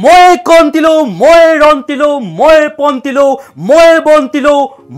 মই কন্তিলো মই ৰন্তিলো মই পন্তিলো মই বন্তিলো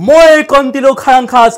মই কন্তিলো খাৰাং খাজ।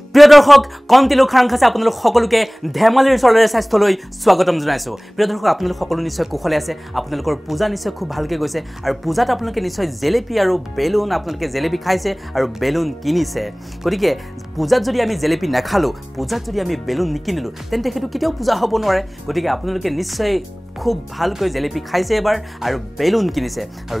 প্ৰিয় দৰ্শক কণ্টিলো খাৰাং খাছে আপোনালোক সকলোকে ধেমালিৰ চলেৰে স্বাস্থ্যলৈ স্বাগতম জনাইছোঁ। প্ৰিয় দৰ্শক আপোনালোক সকলো নিশ্চয় কুশলে আছে আপোনালোকৰ পূজা নিশ্চয় খুব ভালকৈ গৈছে আৰু পূজাত আপোনালোকে নিশ্চয় জেলেপি আৰু বেলুন আপোনালোকে জেলেপি খাইছে আৰু বেলুন কিনিছে। গতিকে পূজাত যদি আমি জেলেপি নাখালোঁ পূজাত যদি আমি বেলুন নিকিনিলোঁ তেন্তে সেইটো কেতিয়াও পূজা হ'ব নোৱাৰে। গতিকে আপোনালোকে নিশ্চয় খুব ভালকৈ জেলেপি খাইছে এবাৰ আৰু বেলুন কিনিছে। আৰু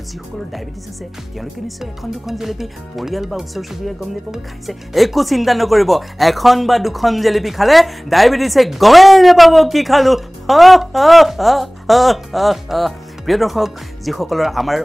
যিসকলৰ ডায়েবেটিছ আছে তেওঁলোকে নিশ্চয় এখন দুখন জেলেপি পৰিয়াল বা ওচৰ চুবুৰীয়া গম নাপাব খাইছে। একো চিন্তা নকৰিব এখন বা দুখন জেলেপি খালে ডায়েবেটিছে গমেই নাপাব কি খালোঁ। প্ৰিয় দৰ্শক যিসকলৰ আমাৰ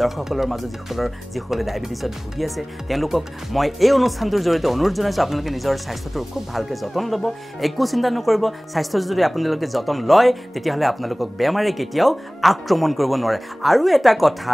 দৰ্শকসকলৰ মাজত যিসকলৰ যিসকলে ডায়েবেটিছত ভুগি আছে তেওঁলোকক মই এই অনুষ্ঠানটোৰ জৰিয়তে অনুৰোধ জনাইছোঁ আপোনালোকে নিজৰ স্বাস্থ্যটোৰ খুব ভালকৈ যতন ল'ব একো চিন্তা নকৰিব স্বাস্থ্যৰ যদি আপোনালোকে যতন লয় তেতিয়াহ'লে আপোনালোকক বেমাৰে কেতিয়াও আক্ৰমণ কৰিব নোৱাৰে। আৰু এটা কথা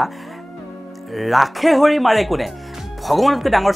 ৰাখে হৰি মাৰে কোনে? ভগৱানতকৈ ডাঙৰ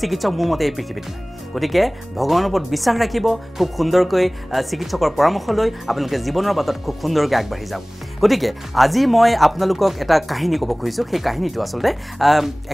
চিকিৎসক মোৰ মতে এই পৃথিৱীত নাই। গতিকে ভগৱানৰ ওপৰত বিশ্বাস ৰাখিব খুব সুন্দৰকৈ চিকিৎসকৰ পৰামৰ্শ লৈ আপোনালোকে জীৱনৰ বাটত খুব সুন্দৰকৈ আগবাঢ়ি যাওক। গতিকে আজি মই আপোনালোকক এটা কাহিনী ক'ব খুজিছোঁ। সেই কাহিনীটো আচলতে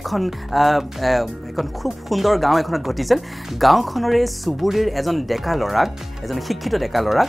এখন এখন খুব সুন্দৰ গাঁও এখনত ঘটিছিল। গাঁওখনৰে চুবুৰীৰ এজন ডেকা ল'ৰাক এজন শিক্ষিত ডেকা ল'ৰাক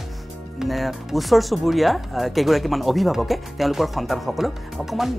ওচৰ চুবুৰীয়া কেইগৰাকীমান অভিভাৱকে তেওঁলোকৰ সন্তানসকলক অকণমান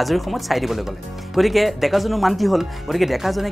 আজৰি সময়ত চাই দিবলৈ গ'লে। গতিকে ডেকাজনো মান্তি হ'ল। গতিকে ডেকাজনে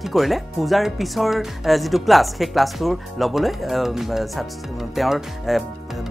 কি কৰিলে? পূজাৰ পিছৰ যিটো ক্লাছ সেই ক্লাছটোৰ ল'বলৈ তেওঁৰ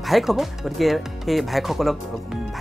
ভায়েক হ'ব। গতিকে সেই ভায়েকসকলক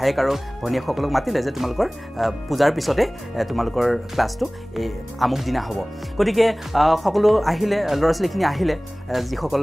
ভায়েক আৰু ভনীয়েকসকলক মাতিলে যে তোমালোকৰ পূজাৰ পিছতে তোমালোকৰ ক্লাছটো এই আমুক দিনা হ'ব। গতিকে সকলো আহিলে ল'ৰা ছোৱালীখিনি আহিলে যিসকল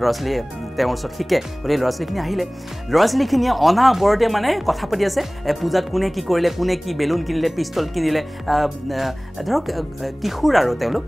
ল'ৰা ছোৱালীয়ে তেওঁৰ ওচৰত শিকে গতিকে ল'ৰা ছোৱালীখিনি আহিলে। ল'ৰা ছোৱালীখিনিয়ে অনাবৰতে মানে কথা পাতি আছে পূজাত কোনে কি কৰিলে কোনে কি বেলুন কিনিলে পিষ্টল কিনিলে ধৰক কিশোৰ আৰু তেওঁলোক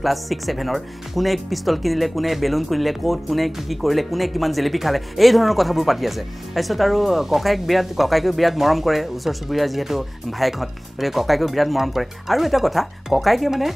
ক্লাছ ছিক্স ছেভেনৰ কোনে পিষ্টল কিনিলে কোনে বেলুন কিনিলে ক'ত কোনে কি কি কৰিলে কোনে কিমান জেলেপি খালে এই ধৰণৰ কথাবোৰ পাতি আছে। তাৰপিছত আৰু ককায়েক বিৰাট ককায়েকেও বিৰাট মৰম কৰে ওচৰ চুবুৰীয়া যিহেতু ভায়েকহঁত গতিকে ককায়েকেও বিৰাট মৰম কৰে। আৰু এটা কথা ককায়েকে মানে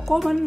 অকণমান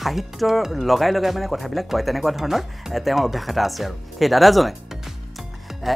সাহিত্যৰ লগাই লগাই মানে কথাবিলাক কয় তেনেকুৱা ধৰণৰ তেওঁৰ অভ্যাস এটা আছে আৰু। সেই দাদাজনে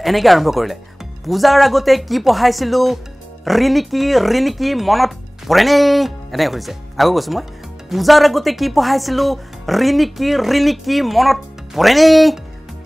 এনেকৈ আৰম্ভ কৰিলে পূজাৰ আগতে কি পঢ়াইছিলোঁ? ৰিণিকি ৰিণিকি মনত পৰেনে এনেকৈ সুধিছে। আকৌ কৈছোঁ মই পূজাৰ আগতে কি পঢ়াইছিলোঁ? ৰিণিকি ৰিণিকি মনত পৰেনে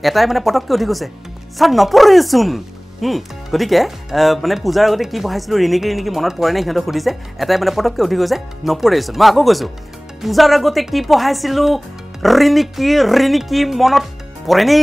এটাই মানে পটককৈ উঠি গৈছে ছাৰ নপৰেচোন গতিকে মানে পূজাৰ আগতে কি পঢ়াইছিলোঁ ৰিণিকি ৰিণিকি মনত পৰেনে সিহঁতক সুধিছে। এটাই মানে পটককৈ উঠি গৈছে নপৰেচোন মই আকৌ কৈছোঁ পূজাৰ আগতে কি পঢ়াইছিলোঁ ৰিণিকি ৰিণিকি মনত পৰেনে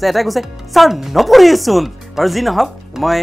যে এটাই কৈছে ছাৰ নপৰেচোন বাৰু যি নহওক মই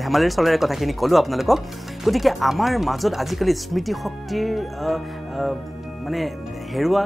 ধেমালিৰ চলেৰে কথাখিনি ক'লোঁ আপোনালোকক। গতিকে আমাৰ মাজত আজিকালি স্মৃতিশক্তিৰ মানে হেৰুৱা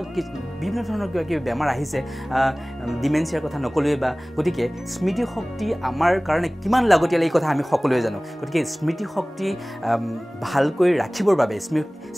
বিভিন্ন ধৰণৰ কিবা কিবি বেমাৰ আহিছে ডিমেঞ্চিয়াৰ কথা নকলোৱে বা গতিকে স্মৃতিশক্তি আমাৰ কাৰণে কিমান লাগতিয়াল এই কথা আমি সকলোৱে জানো। গতিকে স্মৃতিশক্তি ভালকৈ ৰাখিবৰ বাবে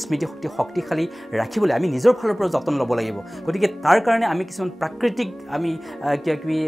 স্মৃতিশক্তি শক্তিশালী ৰাখিবলৈ আমি নিজৰ ফালৰ পৰা যত্ন ল'ব লাগিব। গতিকে তাৰ কাৰণে আমি কিছুমান প্ৰাকৃতিক আমি কিবা কিবি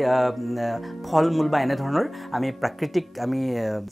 ফল মূল বা এনেধৰণৰ আমি প্ৰাকৃতিক আমি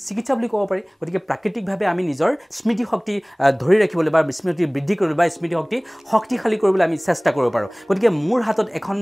চিকিৎসা বুলি ক'ব পাৰি। গতিকে প্ৰাকৃতিকভাৱে আমি নিজৰ স্মৃতিশক্তি ধৰি ৰাখিবলৈ বা স্মৃতি বৃদ্ধি কৰিবলৈ বা স্মৃতিশক্তি শক্তিশালী কৰিবলৈ আমি চেষ্টা কৰিব পাৰোঁ। গতিকে মোৰ হাতত এখন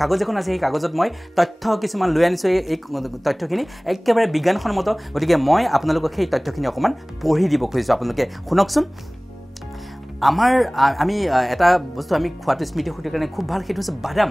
কাগজ এখন আছে। সেই কাগজত মই তথ্য কিছুমান লৈ আনিছোঁ। এই তথ্যখিনি একেবাৰে বিজ্ঞানসন্মত। গতিকে মই আপোনালোকক সেই তথ্যখিনি অকণমান পঢ়ি দিব খুজিছোঁ। আপোনালোকে শুনকচোন আমাৰ আমি এটা বস্তু আমি খোৱাটো স্মৃতিশক্তিৰ কাৰণে খুব ভাল সেইটো হৈছে বাদাম।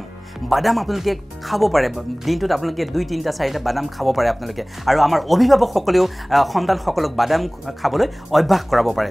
বাদাম আপোনালোকে খাব পাৰে। দিনটোত আপোনালোকে দুই তিনিটা চাৰিটা বাদাম খাব পাৰে আপোনালোকে। আৰু আমাৰ অভিভাৱকসকলেও সন্তানসকলক বাদাম খাবলৈ অভ্যাস কৰাব পাৰে।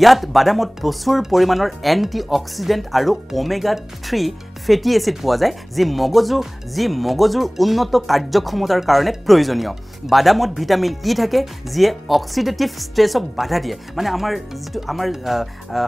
ইয়াত বাদামত প্ৰচুৰ পৰিমাণৰ এণ্টি অক্সিডেণ্ট আৰু অমেগা থ্ৰী ফেটি এচিড পোৱা যায় যি মগজু যি মগজুৰ উন্নত কাৰ্যক্ষমতাৰ কাৰণে প্ৰয়োজনীয়। বাদামত ভিটামিন ই থাকে যিয়ে অক্সিডেটিভ ষ্ট্ৰেছক বাধা দিয়ে। মানে আমাৰ যিটো আমাৰ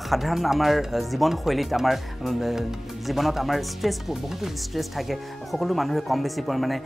সাধাৰণ আমাৰ জীৱনশৈলীত আমাৰ জীৱনত আমাৰ ষ্ট্ৰেছ বহুতো ষ্ট্ৰেছ থাকে সকলো মানুহে কম বেছি পৰিমাণে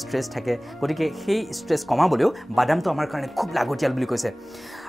ষ্ট্ৰেছ থাকে। গতিকে সেই ষ্ট্ৰেছ কমাবলৈও বাদামটো আমাৰ কাৰণে খুব লাগতিয়াল বুলি কৈছে।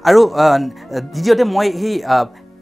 আৰু দ্বিতীয়তে মই সেই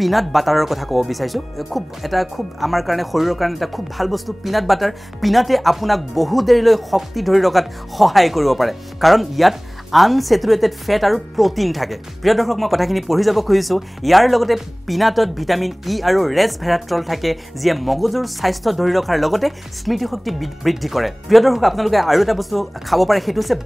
পিনাট বাটাৰৰ কথা ক'ব বিচাৰিছোঁ। খুব এটা খুব আমাৰ কাৰণে শৰীৰৰ কাৰণে এটা খুব ভাল বস্তু পিনাট বাটাৰ পিনাটে আপোনাক বহু দেৰিলৈ শক্তি ধৰি ৰখাত সহায় কৰিব পাৰে। কাৰণ ইয়াত আনচেচুৰেটেড ফেট আৰু প্ৰটিন থাকে। প্ৰিয় দৰ্শক মই কথাখিনি পঢ়ি যাব খুজিছোঁ। ইয়াৰ লগতে পিনাটত ভিটামিন ই আৰু ৰেছ ভেৰাট্ৰল থাকে যিয়ে মগজুৰ স্বাস্থ্য ধৰি ৰখাৰ লগতে স্মৃতিশক্তি বৃদ্ধি কৰে। প্ৰিয় দৰ্শক আপোনালোকে আৰু এটা বস্তু খাব পাৰে সেইটো হৈছে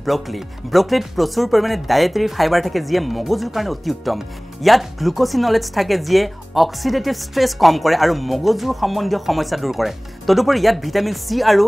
ব্ৰকলি। ব্ৰকলিত প্ৰচুৰ পৰিমাণে ডায়েটেৰী ফাইবাৰ থাকে যিয়ে মগজুৰ কাৰণে অতি উত্তম। ইয়াত গ্লুক'চিন নলেজ থাকে যিয়ে অক্সিডেটিভ ষ্ট্ৰেছ কম কৰে আৰু মগজুৰ সম্বন্ধীয় সমস্যা দূৰ কৰে। তদুপৰি ইয়াত ভিটামিন চি আৰু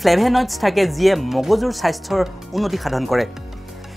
ফ্লেভেনইডছ থাকে যিয়ে মগজুৰ স্বাস্থ্যৰ উন্নতি সাধন কৰে।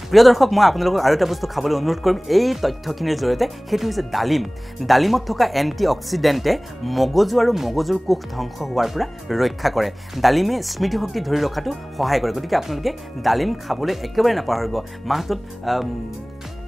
প্ৰিয় দৰ্শক মই আপোনালোকক আৰু এটা বস্তু খাবলৈ অনুৰোধ কৰিম। এই তথ্যখিনিৰ জৰিয়তে সেইটো হৈছে ডালিম। ডালিমত থকা এণ্টি অক্সিডেণ্টে মগজু আৰু মগজুৰ কোষ ধ্বংস হোৱাৰ পৰা ৰক্ষা কৰে। ডালিমে স্মৃতিশক্তি ধৰি ৰখাটো সহায় কৰে। গতিকে আপোনালোকে ডালিম খাবলৈ একেবাৰে নাপাহৰিব। মাহটোত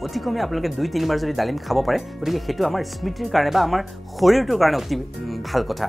অতি কমে আপোনালোকে দুই তিনিবাৰ যদি ডালিম খাব পাৰে গতিকে সেইটো আমাৰ স্মৃতিৰ কাৰণে বা আমাৰ শৰীৰটোৰ কাৰণে অতি ভাল কথা।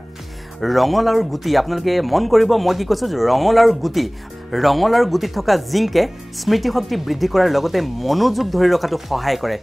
ৰঙালাওৰ গুটি আপোনালোকে মন কৰিব মই কি কৈছোঁ ৰঙালাওৰ গুটি। ৰঙালাওৰ গুটিত থকা জিংকে স্মৃতিশক্তি বৃদ্ধি কৰাৰ লগতে মনোযোগ ধৰি ৰখাটো সহায় কৰে।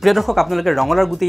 প্ৰিয় দৰ্শক আপোনালোকে ৰঙালাওৰ গুটি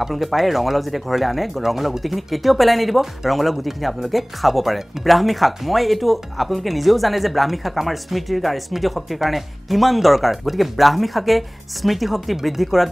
আপোনালোকে পায়। ৰঙালাও যেতিয়া ঘৰলৈ আনে ৰঙালাও গুটিখিনি কেতিয়াও পেলাই নিদিব। ৰঙালাও গুটিখিনি আপোনালোকে খাব পাৰে। ব্ৰাহ্মী শাক মই এইটো আপোনালোকে নিজেও জানে যে ব্ৰাহ্মী শাক আমাৰ স্মৃতিৰ কাৰণে স্মৃতিশক্তিৰ কাৰণে কিমান দৰকাৰ। গতিকে ব্ৰাহ্মী শাকে স্মৃতিশক্তি বৃদ্ধি কৰাত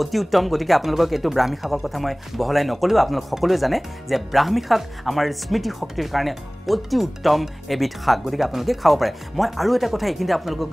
অতি উত্তম। গতিকে আপোনালোকক এইটো ব্ৰাহ্মী শাকৰ কথা মই বহলাই নক'লেও আপোনালোক সকলোৱে জানে যে ব্ৰাহ্মী শাক আমাৰ স্মৃতি শক্তিৰ কাৰণে অতি উত্তম এবিধ শাক গতিকে আপোনালোকে খাব পাৰে। মই আৰু এটা কথা এইখিনিতে আপোনালোকক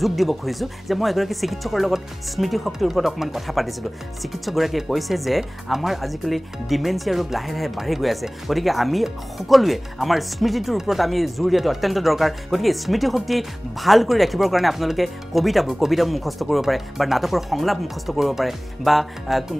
যোগ দিব খুজিছোঁ যে মই এগৰাকী চিকিৎসকৰ লগত স্মৃতিশক্তিৰ ওপৰত অকণমান কথা পাতিছিলোঁ। চিকিৎসকগৰাকীয়ে কৈছে যে আমাৰ আজিকালি ডিমেঞ্চিয়া ৰোগ লাহে লাহে বাঢ়ি গৈ আছে। গতিকে আমি সকলোৱে আমাৰ স্মৃতিটোৰ ওপৰত আমি জোৰ দিয়াটো অত্যন্ত দৰকাৰ। গতিকে স্মৃতিশক্তি ভাল কৰি ৰাখিবৰ কাৰণে আপোনালোকে কবিতাবোৰ কবিতাবোৰ মুখস্থ কৰিব পাৰে বা নাটকৰ সংলাপ মুখস্থ কৰিব পাৰে বা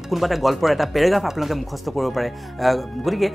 কোনোবা এটা গল্পৰ এটা পেৰেগ্ৰাফ আপোনালোকে মুখস্থ কৰিব পাৰে। গতিকে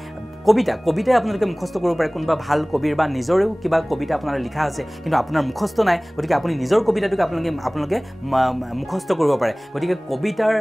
কবিতা কবিতাই আপোনালোকে মুখস্থ কৰিব পাৰে কোনোবা ভাল কবিৰ বা নিজৰেও কিবা কবিতা আপোনাৰ লিখা আছে কিন্তু আপোনাৰ মুখস্থ নাই গতিকে আপুনি নিজৰ কবিতাটোক আপোনালোকে আপোনালোকে মুখস্থ কৰিব পাৰে। গতিকে কবিতাৰ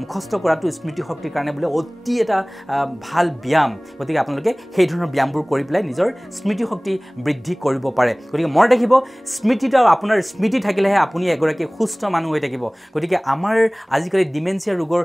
মুখস্থ কৰাটো স্মৃতিশক্তিৰ কাৰণে বোলে অতি এটা ভাল ব্যায়াম। গতিকে আপোনালোকে সেই ধৰণৰ ব্যায়ামবোৰ কৰি পেলাই নিজৰ স্মৃতিশক্তি বৃদ্ধি কৰিব পাৰে। গতিকে মনত ৰাখিব স্মৃতিটো আপোনাৰ স্মৃতি থাকিলেহে আপুনি এগৰাকী সুস্থ মানুহ হৈ থাকিব। গতিকে আমাৰ আজিকালি ডিমেঞ্চিয়া ৰোগৰ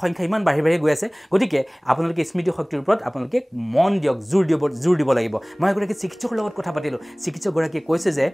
সংখ্যা ইমান বাঢ়ি বাঢ়ি গৈ আছে। গতিকে আপোনালোকে স্মৃতিশক্তিৰ ওপৰত আপোনালোকে গৰাকীক মন দিয়ক জোৰ দিব জোৰ দিব লাগিব। মই এগৰাকী চিকিৎসকৰ লগত কথা পাতিলোঁ। চিকিৎসকগৰাকীয়ে কৈছে যে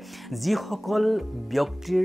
যিসকল ব্যক্তিৰ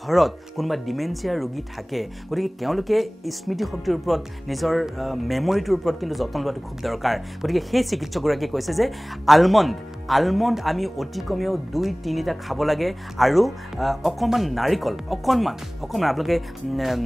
ঘৰত কোনোবা ডিমেঞ্চিয়া ৰোগী থাকে গতিকে তেওঁলোকে স্মৃতিশক্তিৰ ওপৰত নিজৰ মেমৰিটোৰ ওপৰত কিন্তু যত্ন লোৱাটো খুব দৰকাৰ। গতিকে সেই চিকিৎসকগৰাকীয়ে কৈছে যে আলমণ্ড আলমণ্ড আমি অতি কমেও দুই তিনিটা খাব লাগে আৰু অকণমান নাৰিকল অকণমান অকণমান আপোনালোকে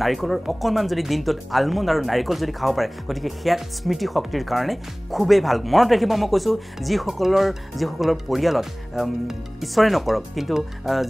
নাৰিকলৰ অকণমান যদি দিনটোত আলমণ্ড আৰু নাৰিকল যদি খাব পাৰে গতিকে সেয়া স্মৃতিশক্তিৰ কাৰণে খুবেই ভাল। মনত ৰাখিব মই কৈছোঁ যিসকলৰ যিসকলৰ পৰিয়ালত ঈশ্বৰে নকৰক কিন্তু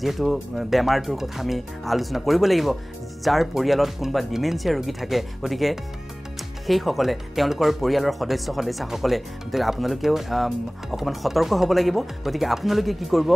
যিহেতু বেমাৰটোৰ কথা আমি আলোচনা কৰিব লাগিব যাৰ পৰিয়ালত কোনোবা ডিমেঞ্চিয়া ৰোগী থাকে গতিকে সেইসকলে তেওঁলোকৰ পৰিয়ালৰ সদস্য সদস্যাসকলে আপোনালোকেও অকণমান সতৰ্ক হ'ব লাগিব। গতিকে আপোনালোকে কি কৰিব?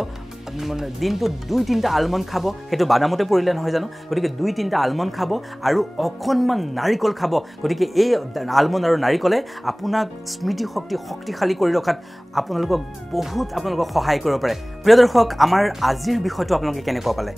মানে দিনটোত দুই তিনিটা আলমণ্ড খাব সেইটো বাদামতে পৰিলে নহয় জানো? গতিকে দুই তিনিটা আলমণ্ড খাব আৰু অকণমান নাৰিকল খাব। গতিকে এই আলমণ্ড আৰু নাৰিকলে আপোনাক স্মৃতিশক্তি শক্তিশালী কৰি ৰখাত আপোনালোকক বহুত আপোনালোকক সহায় কৰিব পাৰে। প্ৰিয় দৰ্শক আমাৰ আজিৰ বিষয়টো আপোনালোকে কেনেকুৱা পালে?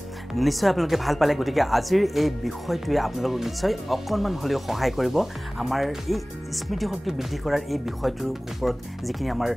নিশ্চয় আপোনালোকে ভাল পালে। গতিকে আজিৰ এই বিষয়টোৱে আপোনালোকক নিশ্চয় অকণমান হ'লেও সহায় কৰিব। আমাৰ এই স্মৃতিশক্তি বৃদ্ধি কৰাৰ এই বিষয়টোৰ ওপৰত যিখিনি আমাৰ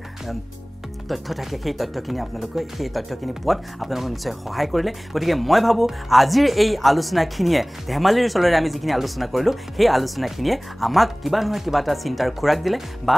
তথ্য থাকে সেই তথ্যখিনি আপোনালোকে সেই তথ্যখিনি পোৱাত আপোনালোকক নিশ্চয় সহায় কৰিলে। গতিকে মই ভাবোঁ আজিৰ এই আলোচনাখিনিয়ে ধেমালিৰ চলেৰে আমি যিখিনি আলোচনা কৰিলোঁ সেই আলোচনাখিনিয়ে আমাক কিবা নহয় কিবা এটা চিন্তাৰ খোৰাক দিলে বা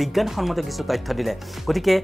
বিজ্ঞানসন্মত কিছু তথ্য দিলে। গতিকে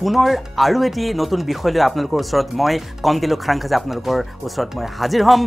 পুনৰ আৰু এটি নতুন বিষয় লৈ আপোনালোকৰ ওচৰত মই কণ্টিলো খাৰাংখাজে আপোনালোকৰ ওচৰত মই হাজিৰ হ'ম।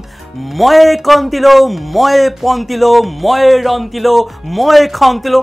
মই কণ্টিলো মই পন্তিলো মই ৰন্তিলো মই খন্তিলো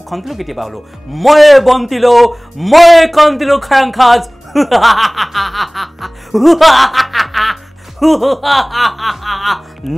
মই খন্তিলো কেতিয়াবা হ'লো মই বন্তিলো মই কন্তিলো খাৰাং খাজ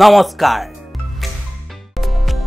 নমস্কাৰ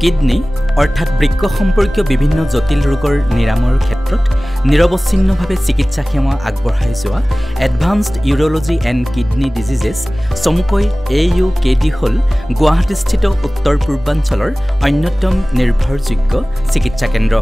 কিডনী অৰ্থাৎ বৃক্ক সম্পৰ্কীয় বিভিন্ন জটিল ৰোগৰ নিৰাময়ৰ ক্ষেত্ৰত নিৰৱচ্ছিন্নভাৱে চিকিৎসা সেৱা আগবঢ়াই যোৱা advanced urology and kidney diseases চমুকৈ এ ইউ কে ডি হ'ল গুৱাহাটীস্থিত উত্তৰ পূৰ্বাঞ্চলৰ অন্যতম নিৰ্ভৰযোগ্য চিকিৎসা কেন্দ্ৰ।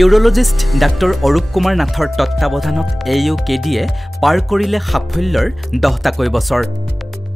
ইউৰলজিষ্ট ডাক্তৰ অৰূপ কুমাৰ নাথৰ তত্বাৱধানত এ ইউ কে ডিয়ে পাৰ কৰিলে সাফল্যৰ দহটাকৈ বছৰ।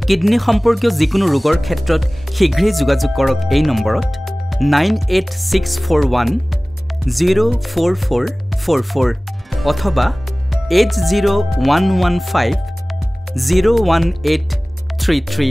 কিডনী সম্পৰ্কীয় যিকোনো ৰোগৰ ক্ষেত্ৰত শীঘ্ৰেই যোগাযোগ কৰক এই নম্বৰত nine eight six four one zero' four four four four অথবা eight zero' one one five zero' one eight three three.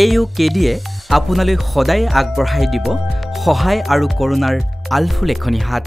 A U K ডিয়ে আপোনালৈ সদায় আগবঢ়াই দিব সহায় আৰু কৰোণাৰ আলফুলেখনি হাত।